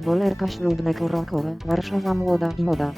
Bolerka ślubne koronkowe, Warszawa młoda i moda.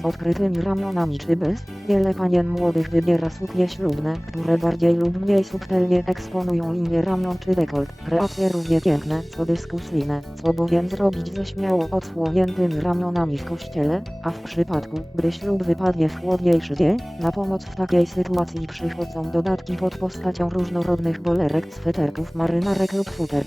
Z odkrytymi ramionami czy bez, wiele panien młodych wybiera suknie ślubne, które bardziej lub mniej subtelnie eksponują linię ramion czy dekolt. Kreacje równie piękne, co dyskusyjne, co bowiem zrobić ze śmiało odsłoniętymi ramionami w kościele, a w przypadku, gdy ślub wypadnie w chłodniejszy dzień, na pomoc w takiej sytuacji przychodzą dodatki pod postacią różnorodnych bolerek, sweterków, marynarek lub futer.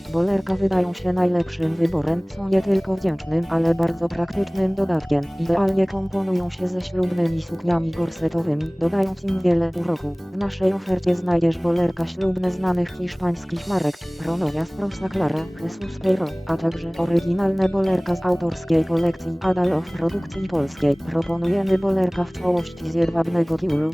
Bolerka wydają się najlepszym wyborem, są nie tylko wdzięcznym, ale bardzo praktycznym dodatkiem. Idealnie komponują się ze ślubnymi sukniami gorsetowymi, dodając im wiele uroku. W naszej ofercie znajdziesz bolerka ślubne znanych hiszpańskich marek, Pronovia Sprosa Clara, Jesus Peiro, a także oryginalne bolerka z autorskiej kolekcji Adalow produkcji polskiej. Proponujemy bolerka w całości z jedwabnego tiulu,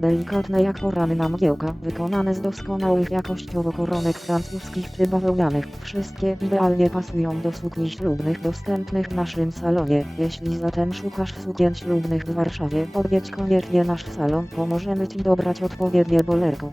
delikatne jak poranna mgiełka, wykonane z doskonałych jakościowo koronek francuskich czy bawełnianych. Wszystkie idealnie pasują do sukni ślubnych dostępnych w naszym salonie. Jeśli zatem szukasz sukien ślubnych w Warszawie, odwiedź koniecznie nasz salon, pomożemy Ci dobrać odpowiednie bolerko.